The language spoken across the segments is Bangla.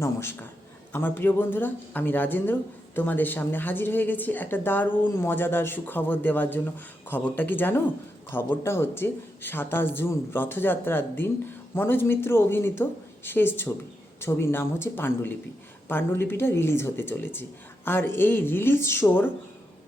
নমস্কার। আমার প্রিয় বন্ধুরা, আমি রাজেন্দ্র। তোমাদের সামনে হাজির হয়ে গেছি একটা দারুণ, মজাদার সুখবর দেওয়ার জন্য। খবরটা কি জানো? খবরটা হচ্ছে সাতাশ জুন রথযাত্রার দিন মনোজ মিত্র অভিনীত শেষ ছবি। ছবির নাম হচ্ছে পাণ্ডুলিপি। পাণ্ডুলিপিটা রিলিজ হতে চলেছে। আর এই রিলিজ শোর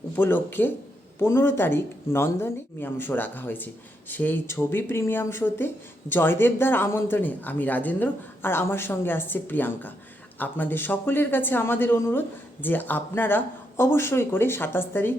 উপলক্ষে পনেরো তারিখ নন্দনে প্রিমিয়াম শো রাখা হয়েছে। সেই ছবি প্রিমিয়াম শোতে জয়দেবদার আমন্ত্রণে আমি রাজেন্দ্র আর আমার সঙ্গে আসছে প্রিয়াঙ্কা। আপনাদের সকলের কাছে আমাদের অনুরোধ যে আপনারা অবশ্যই করে সাতাশ তারিখ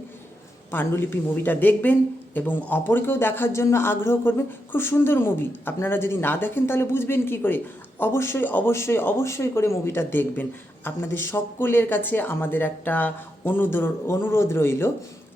পাণ্ডুলিপি মুভিটা দেখবেন এবং অপরকেও দেখার জন্য আগ্রহ করবেন। খুব সুন্দর মুভি। আপনারা যদি না দেখেন তাহলে বুঝবেন কি করে। অবশ্যই অবশ্যই অবশ্যই করে মুভিটা দেখবেন। আপনাদের সকলের কাছে আমাদের একটা অনুদর- অনুরোধ রইল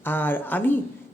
আর আমি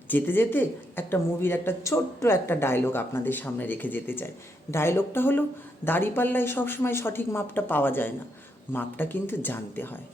যেতে যেতে একটা মুভির একটা ছোট্ট একটা ডায়লগ আপনাদের সামনে রেখে যেতে চাই। ডায়লগটা হলো, দাড়িপাল্লায় সবসময় সঠিক মাপটা পাওয়া যায় না। মাপটা কিন্তু জানতে হয়।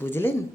বুঝলেন?